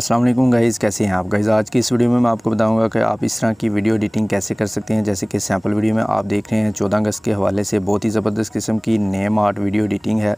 अस्सलाम वालेकुम गाइज़ कैसे हैं आप? गाइज़ आज की इस वीडियो में मैं आपको बताऊँगा कि आप इस तरह की वीडियो एडिटिंग कैसे कर सकते हैं। जैसे कि सैंपल वीडियो में आप देख रहे हैं, चौदह अगस्त के हवाले से बहुत ही ज़बरदस्त किस्म की नेम आर्ट वीडियो एडिटिंग है।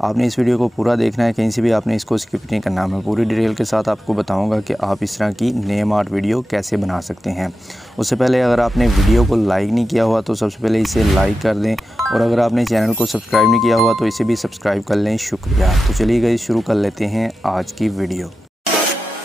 आपने इस वीडियो को पूरा देखना है, कहीं से भी आपने इसको स्किप नहीं करना। मैं पूरी डिटेल के साथ आपको बताऊँगा कि आप इस तरह की नेम आर्ट वीडियो कैसे बना सकते हैं। उससे पहले अगर आपने वीडियो को लाइक नहीं किया हुआ तो सबसे पहले इसे लाइक कर दें। और अगर आपने चैनल को सब्सक्राइब नहीं किया हुआ तो इसे भी सब्सक्राइब कर लें। शुक्रिया। तो चलिए गई शुरू कर लेते हैं आज की वीडियो।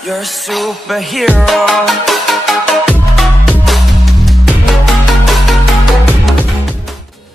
You're a superhero.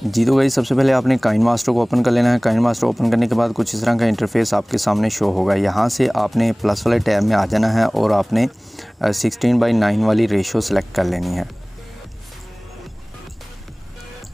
जी तो गई सबसे पहले आपने काइन मास्टर को ओपन कर लेना है। काइन मास्टर ओपन करने के बाद कुछ इस तरह का इंटरफेस आपके सामने शो होगा। यहाँ से आपने प्लस वाले टैब में आ जाना है और आपने 16 बाई 9 वाली रेशो सेलेक्ट कर लेनी है।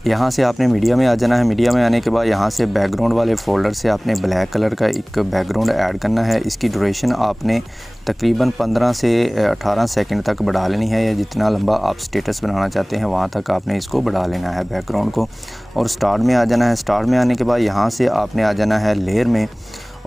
यहाँ से आपने मीडिया में आ जाना है। मीडिया में आने के बाद यहाँ से बैकग्राउंड वाले फ़ोल्डर से आपने ब्लैक कलर का एक बैकग्राउंड ऐड करना है। इसकी ड्यूरेशन आपने तकरीबन 15 से 18 सेकंड तक बढ़ा लेनी है। या जितना लंबा आप स्टेटस बनाना चाहते हैं, वहाँ तक आपने इसको बढ़ा लेना है बैकग्राउंड को। और स्टार्ट में आ जाना है। स्टार्ट में आने के बाद यहाँ से आपने आ जाना है लेयर में।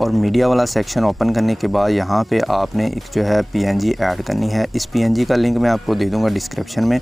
और मीडिया वाला सेक्शन ओपन करने के बाद यहाँ पे आपने एक जो है पीएनजी ऐड करनी है। इस पीएनजी का लिंक मैं आपको दे दूँगा डिस्क्रिप्शन में।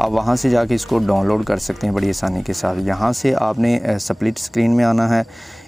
आप वहाँ से जाके इसको डाउनलोड कर सकते हैं बड़ी आसानी के साथ। यहाँ से आपने स्प्लिट स्क्रीन में आना है।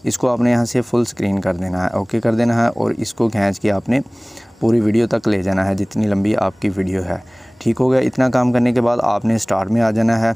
इसको आपने यहाँ से फुल स्क्रीन कर देना है। ओके कर देना है और इसको खींच के आपने पूरी वीडियो तक ले जाना है, जितनी लंबी आपकी वीडियो है। ठीक हो गया? इतना काम करने के बाद आपने स्टार्ट में आ जाना है।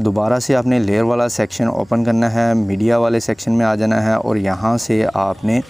दोबारा से आपने लेयर वाला सेक्शन ओपन करना है मीडिया वाले सेक्शन में आ जाना है और यहाँ से आपने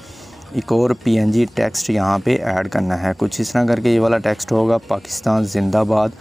एक और पीएनजी टेक्स्ट यहाँ पे ऐड करना है। कुछ इस तरह करके ये वाला टेक्स्ट होगा, पाकिस्तान, जिंदाबाद।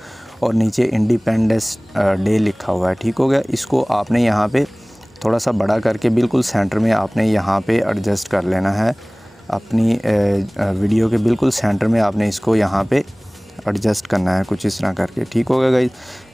और नीचे इंडिपेंडेंस डे लिखा हुआ है, ठीक हो गया? इसको आपने यहाँ पे थोड़ा सा बड़ा करके बिल्कुल सेंटर में आपने यहाँ पे एडजस्ट कर लेना है। अपनी वीडियो के बिल्कुल सेंटर में आपने इसको यहाँ पे एडजस्ट करना है, कुछ इस तरह करके, ठीक हो गया गई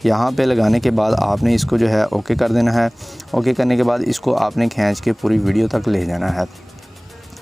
यहाँ पे लगाने के बाद आपने इसको जो है ओके कर देना है। ओके करने के बाद इसको आपने खींच के पूरी वीडियो तक ले जाना है।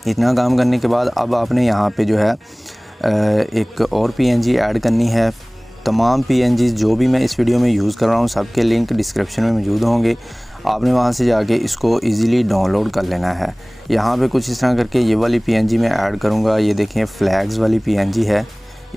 इतना काम करने के बाद अब आपने यहाँ पे जो है एक और पीएनजी ऐड करनी है। तमाम पी जो भी मैं इस वीडियो में यूज़ कर रहा हूँ, सबके लिंक डिस्क्रिप्शन में मौजूद होंगे। आपने वहाँ से जाके इसको इजीली डाउनलोड कर लेना है। यहाँ पे कुछ इस तरह करके ये वाली पीएनजी मैं ऐड करूँगा। ये देखें फ्लैग्स वाली पीएनजी है।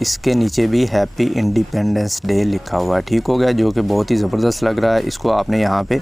इसके नीचे भी हैप्पी इंडिपेंडेंस डे लिखा हुआ है। ठीक हो गया, जो कि बहुत ही ज़बरदस्त लग रहा है। इसको आपने यहाँ पे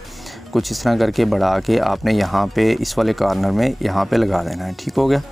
कुछ इस तरह करके बढ़ा के आपने यहाँ पे इस वाले कॉर्नर में यहाँ पे लगा देना है। ठीक हो गया?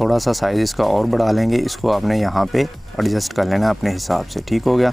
थोड़ा सा साइज़ इसका और बढ़ा लेंगे, इसको आपने यहाँ पे एडजस्ट कर लेना अपने हिसाब से, ठीक हो गया?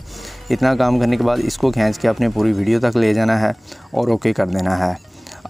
इतना काम करने के बाद इसको खींच के अपने पूरी वीडियो तक ले जाना है और ओके कर देना है।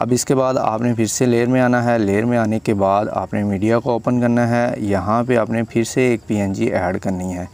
अब इसके बाद आपने फिर से लेयर में आना है। लेयर में आने के बाद आपने मीडिया को ओपन करना है। यहाँ पे आपने फिर से एक पीएनजी ऐड करनी है,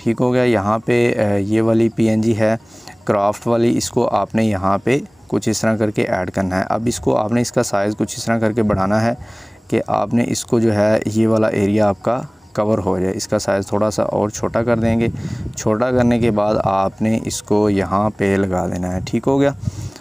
ठीक हो गया? यहाँ पे ये वाली पीएनजी है क्राफ्ट वाली, इसको आपने यहाँ पे कुछ इस तरह करके ऐड करना है। अब इसको आपने इसका साइज़ कुछ इस तरह करके बढ़ाना है। कि आपने इसको जो है, ये वाला एरिया आपका कवर हो जाए। इसका साइज़ थोड़ा सा और छोटा कर देंगे। छोटा करने के बाद आपने इसको यहाँ पे लगा देना है। ठीक हो गया?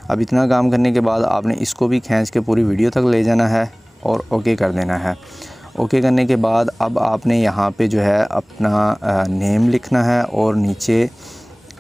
अब इतना काम करने के बाद आपने इसको भी खींच के पूरी वीडियो तक ले जाना है और ओके कर देना है। ओके करने के बाद अब आपने यहाँ पे जो है अपना नेम लिखना है और नीचे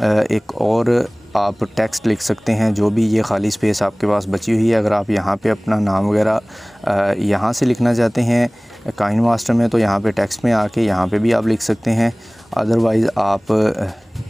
एक और आप टेक्स्ट लिख सकते हैं, जो भी ये खाली स्पेस आपके पास बची हुई है। अगर आप यहाँ पे अपना नाम वगैरह यहाँ से लिखना चाहते हैं काइन मास्टर में तो यहाँ पे टेक्स्ट में आके यहाँ पे भी आप लिख सकते हैं। अदरवाइज़ आप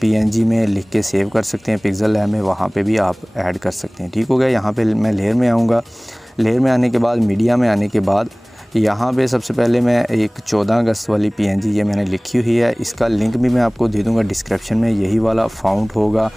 पीएनजी में लिख के सेव कर सकते हैं पिक्सल लैब में वहाँ पे भी आप ऐड कर सकते हैं। ठीक हो गया? यहाँ पे मैं लेयर में आऊँगा। लेयर में आने के बाद मीडिया में आने के बाद, यहाँ पे सबसे पहले मैं एक चौदह अगस्त वाली पीएनजी ये मैंने लिखी हुई है। इसका लिंक भी मैं आपको दे दूँगा डिस्क्रिप्शन में। यही वाला फाउंड होगा।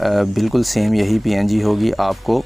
बिल्कुल सेम यही पीएनजी होगी। आपको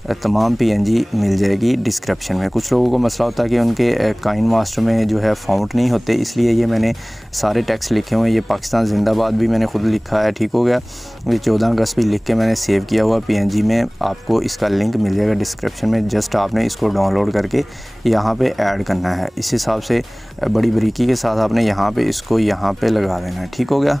तमाम पीएनजी मिल जाएगी डिस्क्रिप्शन में। कुछ लोगों को मसला होता है कि उनके काइन मास्टर में जो है फाउंट नहीं होते, इसलिए ये मैंने सारे टेक्स्ट लिखे हुए हैं। ये पाकिस्तान जिंदाबाद भी मैंने खुद लिखा है, ठीक हो गया। ये चौदह अगस्त भी लिख के मैंने सेव किया हुआ पीएनजी में। आपको इसका लिंक मिल जाएगा डिस्क्रिप्शन में। जस्ट आपने इसको डाउनलोड करके यहाँ पर ऐड करना है। इस हिसाब से बड़ी बरीकी के साथ आपने यहाँ पर इसको यहाँ पर लगा देना है। ठीक हो गया?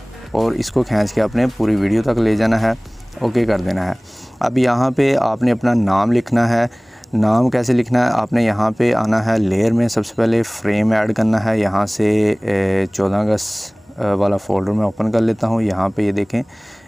और इसको खींच के आपने पूरी वीडियो तक ले जाना है। ओके कर देना है। अब यहाँ पे आपने अपना नाम लिखना है। नाम कैसे लिखना है? आपने यहाँ पे आना है लेयर में। सबसे पहले फ्रेम ऐड करना है। यहाँ से चौदह अगस्त वाला फ़ोल्डर मैं ओपन कर लेता हूँ। यहाँ पे ये देखें,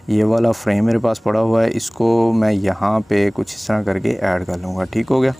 ये वाला फ्रेम मेरे पास पड़ा हुआ है। इसको मैं यहाँ पे कुछ इस तरह करके ऐड कर लूँगा। ठीक हो गया?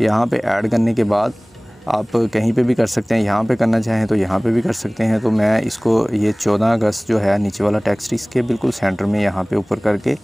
यहाँ पे ऐड करने के बाद आप कहीं पे भी कर सकते हैं, यहाँ पे करना चाहें तो यहाँ पे भी कर सकते हैं। तो मैं इसको, ये 14 अगस्त जो है, नीचे वाला टेक्स्ट इसके बिल्कुल सेंटर में यहाँ पे ऊपर करके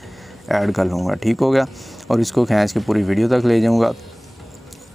ऐड कर लूँगा। ठीक हो गया? और इसको खींच के पूरी वीडियो तक ले जाऊँगा।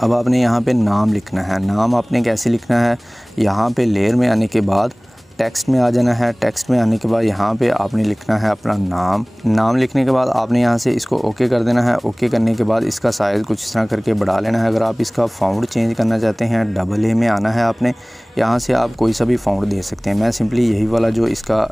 अब आपने यहाँ पे नाम लिखना है। नाम आपने कैसे लिखना है? यहाँ पे लेयर में आने के बाद टेक्स्ट में आ जाना है। टेक्स्ट में आने के बाद यहाँ पे आपने लिखना है अपना नाम। नाम लिखने के बाद आपने यहाँ से इसको ओके कर देना है। ओके करने के बाद इसका साइज़ कुछ इस तरह करके बढ़ा लेना है। अगर आप इसका फाउंड चेंज करना चाहते हैं डबल ए में आना है आपने, यहाँ से आप कोई सा भी फाउंड दे सकते हैं। मैं सिंपली यही वाला जो इसका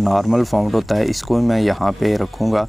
नॉर्मल फाउंड होता है, इसको मैं यहाँ पर रखूँगा।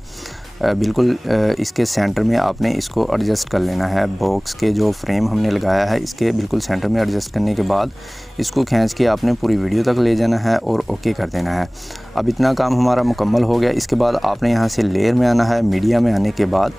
बिल्कुल इसके सेंटर में आपने इसको एडजस्ट कर लेना है। बॉक्स के जो फ्रेम हमने लगाया है, इसके बिल्कुल सेंटर में एडजस्ट करने के बाद इसको खींच के आपने पूरी वीडियो तक ले जाना है और ओके कर देना है। अब इतना काम हमारा मुकम्मल हो गया। इसके बाद आपने यहाँ से लेयर में आना है। मीडिया में आने के बाद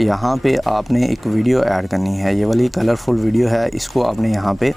यहाँ पे आपने एक वीडियो ऐड करनी है। ये वाली कलरफुल वीडियो है। इसको आपने यहाँ पे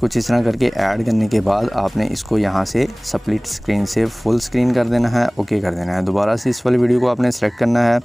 कुछ इस तरह करके ऐड करने के बाद आपने इसको यहाँ से सप्लिट स्क्रीन से फुल स्क्रीन कर देना है, ओके कर देना है। दोबारा से इस वाली वीडियो को आपने सेलेक्ट करना है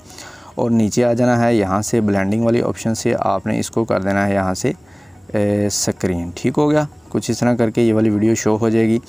और नीचे आ जाना है, यहाँ से ब्लेंडिंग वाली ऑप्शन से आपने इसको कर देना है यहाँ से स्क्रीन ठीक हो गया? कुछ इस तरह करके ये वाली वीडियो शो हो जाएगी।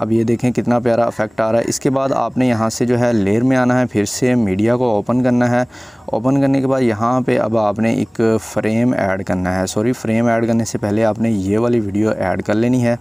अब ये देखें कितना प्यारा इफ़ेक्ट आ रहा है। इसके बाद आपने यहाँ से जो है लेयर में आना है, फिर से मीडिया को ओपन करना है। ओपन करने के बाद यहाँ पे अब आपने एक फ्रेम ऐड करना है। सॉरी फ्रेम ऐड करने से पहले आपने ये वाली वीडियो ऐड कर लेनी है।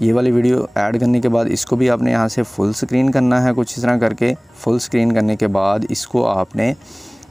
ये वाली वीडियो ऐड करने के बाद इसको भी आपने यहाँ से फुल स्क्रीन करना है कुछ इस तरह करके। फुल स्क्रीन करने के बाद इसको आपने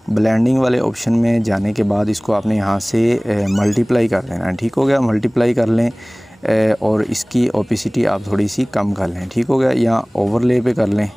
ब्लेंडिंग वाले ऑप्शन में जाने के बाद इसको आपने यहाँ से मल्टीप्लाई कर लेना है। ठीक हो गया? मल्टीप्लाई कर लें। और इसकी ओपिसिटी आप थोड़ी सी कम कर लें, ठीक हो गया? या ओवरले पे कर लें,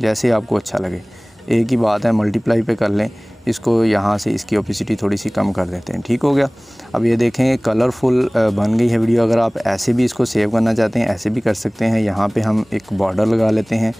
जैसे आपको अच्छा लगे। एक ही बात है मल्टीप्लाई पे कर लें, इसको यहाँ से इसकी ओपिसिटी थोड़ी सी कम कर देते हैं, ठीक हो गया? अब ये देखें कलरफुल बन गई है वीडियो अगर आप ऐसे भी इसको सेव करना चाहते हैं, ऐसे भी कर सकते हैं। यहाँ पर हम एक बॉर्डर लगा लेते हैं।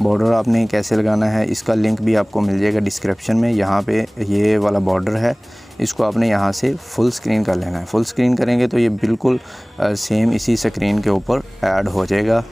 बॉर्डर आपने कैसे लगाना है, इसका लिंक भी आपको मिल जाएगा डिस्क्रिप्शन में। यहाँ पे ये वाला बॉर्डर है, इसको आपने यहाँ से फुल स्क्रीन कर लेना है। फुल स्क्रीन करेंगे तो ये बिल्कुल सेम इसी स्क्रीन के ऊपर ऐड हो जाएगा।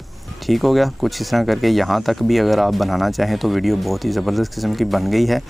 ठीक हो गया? कुछ इस तरह करके यहाँ तक भी अगर आप बनाना चाहें तो वीडियो बहुत ही ज़बरदस्त किस्म की बन गई है।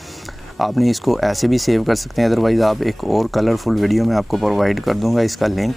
आपने इसको ऐसे भी सेव कर सकते हैं अदरवाइज़ आप एक और कलरफुल वीडियो में आपको प्रोवाइड कर दूँगा इसका लिंक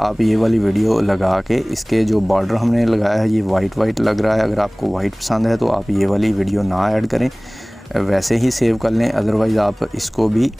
आप ये वाली वीडियो लगा के इसके जो बॉर्डर हमने लगाया है, ये वाइट वाइट लग रहा है। अगर आपको वाइट पसंद है तो आप ये वाली वीडियो ना ऐड करें। वैसे ही सेव कर लें अदरवाइज़ आप इसको भी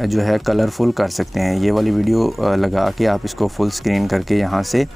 जो है कलरफुल कर सकते हैं। ये वाली वीडियो लगा के आप इसको फुल स्क्रीन करके यहाँ से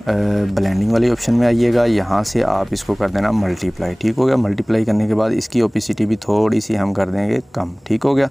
ब्लेंडिंग वाले ऑप्शन में आइएगा। यहाँ से आप इसको कर देना मल्टीप्लाई ठीक हो गया? मल्टीप्लाई करने के बाद इसकी ओपिसिटी भी थोड़ी सी हम कर देंगे कम। ठीक हो गया?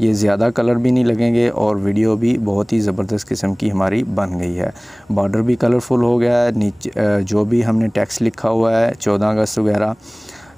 ये ज़्यादा कलर भी नहीं लगेंगे और वीडियो भी बहुत ही ज़बरदस्त किस्म की हमारी बन गई है। बॉर्डर भी कलरफुल हो गया है। नीचे जो भी हमने टेक्स्ट लिखा हुआ है, चौदह अगस्त वगैरह,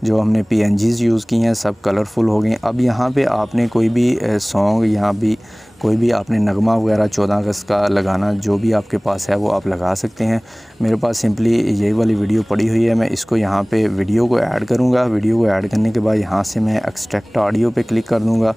जो हमने पी यूज़ की हैं, सब कलरफुल हो गए अब यहाँ पर आपने कोई भी सॉन्ग यहाँ भी कोई भी आपने नगमा वगैरह चौदह अगस्त का लगाना जो भी आपके पास है, वो आप लगा सकते हैं। मेरे पास सिंपली यही वाली वीडियो पड़ी हुई है, मैं इसको यहाँ पे वीडियो को ऐड करूँगा। वीडियो को ऐड करने के बाद यहाँ से मैं एक्सट्रैक्ट ऑडियो पे क्लिक कर दूँगा।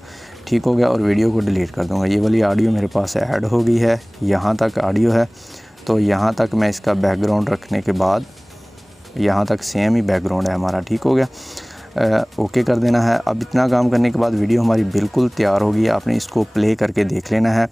ठीक हो गया और वीडियो को डिलीट कर दूँगा। ये वाली ऑडियो मेरे पास ऐड हो गई है, यहाँ तक ऑडियो है। तो यहाँ तक मैं इसका बैकग्राउंड रखने के बाद, यहाँ तक सेम ही बैकग्राउंड है हमारा। ठीक हो गया। ओके कर देना है। अब इतना काम करने के बाद वीडियो हमारी बिल्कुल तैयार होगी। आपने इसको प्ले करके देख लेना है।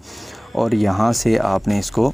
और यहाँ से आपने इसको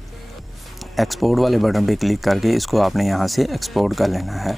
एक्सपोर्ट वाले बटन पे क्लिक करके इसको आपने यहाँ से एक्सपोर्ट कर लेना है।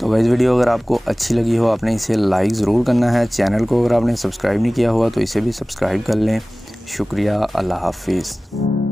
तो वैसे वीडियो अगर आपको अच्छी लगी हो, आपने इसे लाइक ज़रूर करना है। चैनल को अगर आपने सब्सक्राइब नहीं किया हुआ तो इसे भी सब्सक्राइब कर लें। शुक्रिया। अल्लाह हाफिज़।